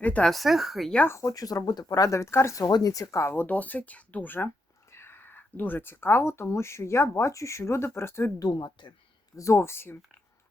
Вітаю всіх! Я хочу зробити пораду від карт. Сьогодні цікаво, досить дуже. Дуже цікаво, тому що я бачу, що люди перестають думати. Зовсім.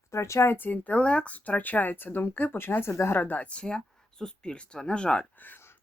Втрачається інтелект, втрачаються думки, починається деградація суспільства. На жаль.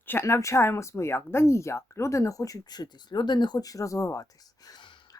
Ча- Навчаємось ми як? Да ніяк. Люди не хочуть вчитись, люди не хочуть розвиватись.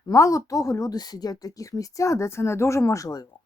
Мало того, люди сидять в таких місцях, де це не дуже можливо.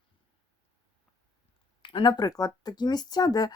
Наприклад, такі місця, де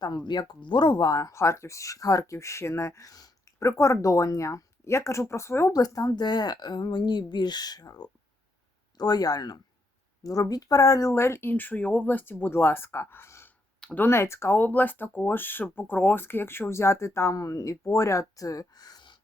там як Бурова Харківщ- Харківщини, прикордоння. Я кажу про свою область, там, де е, мені більш лояльно. Робіть паралель іншої області, будь ласка. Донецька область також, Покровський, якщо взяти там і поряд, е,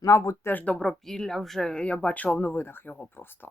мабуть, теж Добропілля вже я бачила в новинах його просто.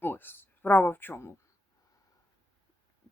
Ось, справа в чому.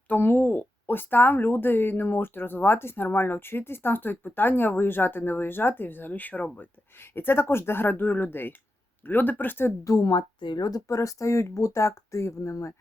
Тому ось там люди не можуть розвиватись, нормально вчитись, там стоїть питання виїжджати, не виїжджати і взагалі що робити. І це також деградує людей. Люди перестають думати, люди перестають бути активними.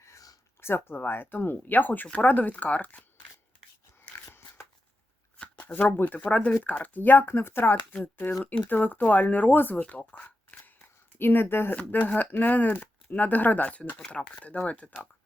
Все впливає. Тому я хочу пораду від карт. Зробити пораду від карт. Як не втратити інтелектуальний розвиток і не, дег- не на деградацію не потрапити. Давайте так.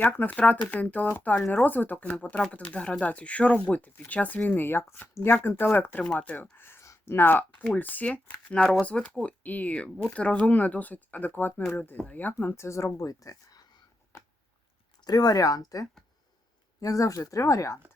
Як не втратити інтелектуальний розвиток і не потрапити в деградацію? Що робити під час війни? Як, як інтелект тримати на пульсі, на розвитку і бути розумною, досить адекватною людиною? Як нам це зробити? Три варіанти. Як завжди, три варіанти.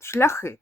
Шляхи.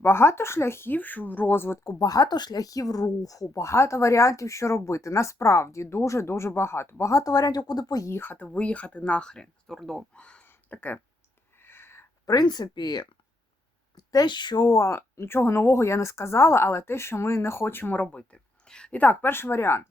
Багато шляхів в розвитку, багато шляхів руху, багато варіантів, що робити. Насправді дуже-дуже багато. Багато варіантів, куди поїхати, виїхати нахрен з дурдом. Таке. В принципі, те, що нічого нового я не сказала, але те, що ми не хочемо робити. І так, перший варіант.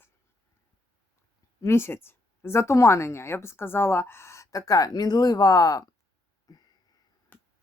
Місяць. Затуманення. Я б сказала, така мінлива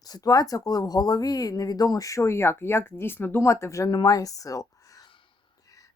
ситуація, коли в голові невідомо що і як. Як дійсно думати вже немає сил.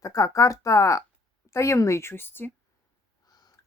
Така карта таємничості,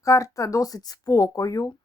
карта досить спокою.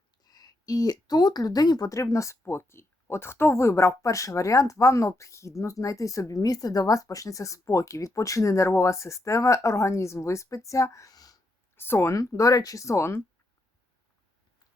І тут людині потрібен спокій. От хто вибрав перший варіант, вам необхідно знайти собі місце, де у вас почнеться спокій. Відпочине нервова система, організм виспиться, сон, до речі, сон.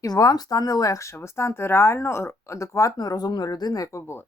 І вам стане легше. Ви станете реально адекватною, розумною людиною, якою були.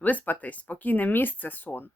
Виспатись, спокійне місце, сон.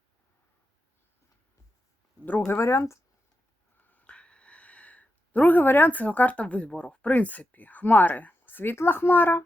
Другий варіант. Другий варіант це карта вибору. В принципі, хмари. Світла хмара,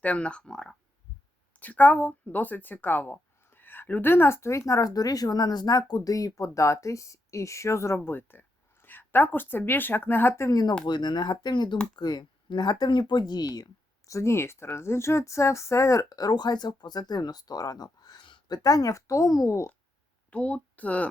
темна хмара. Цікаво, досить цікаво. Людина стоїть на роздоріжжі, вона не знає, куди їй податись і що зробити. Також це більше як негативні новини, негативні думки, негативні події. З однієї сторони, з іншої, це все рухається в позитивну сторону. Питання в тому, тут, е,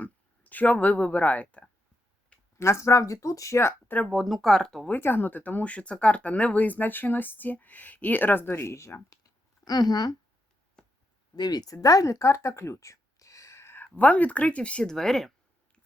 що ви вибираєте. Насправді тут ще треба одну карту витягнути, тому що це карта невизначеності і роздоріжжя. Угу. Дивіться, далі карта ключ. Вам відкриті всі двері,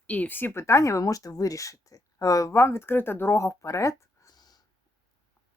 і всі питання ви можете вирішити. Е, Вам відкрита дорога вперед,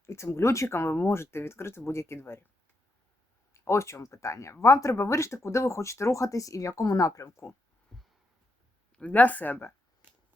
і цим ключиком ви можете відкрити будь-які двері. Ось в чому питання. Вам треба вирішити, куди ви хочете рухатись і в якому напрямку. Для себе.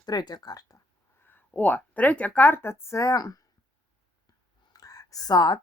Третя карта. О, третя карта це сад.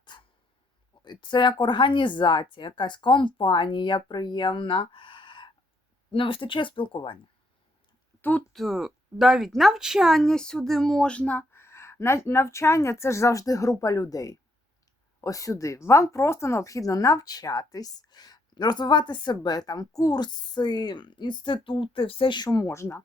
Це як організація, якась компанія приємна. Не вистачає спілкування. Тут е, навіть навчання сюди можна. На- Навчання це ж завжди група людей. Ось сюди. Вам просто необхідно навчатись, розвивати себе, там курси, інститути, все, що можна.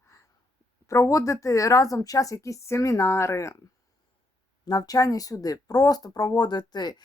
Проводити разом час, якісь семінари, навчання сюди. Просто проводити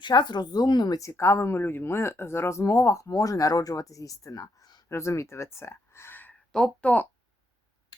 час з розумними, цікавими людьми. В розмовах може народжуватись істина. Розумієте ви це? Тобто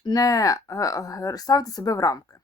не е, ставте себе в рамки.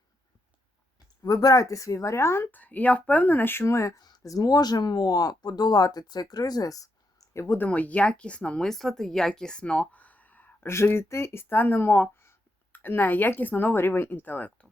Вибирайте свій варіант, і я впевнена, що ми зможемо подолати цей кризис і будемо якісно мислити, якісно жити і станемо на якісно новий рівень інтелекту.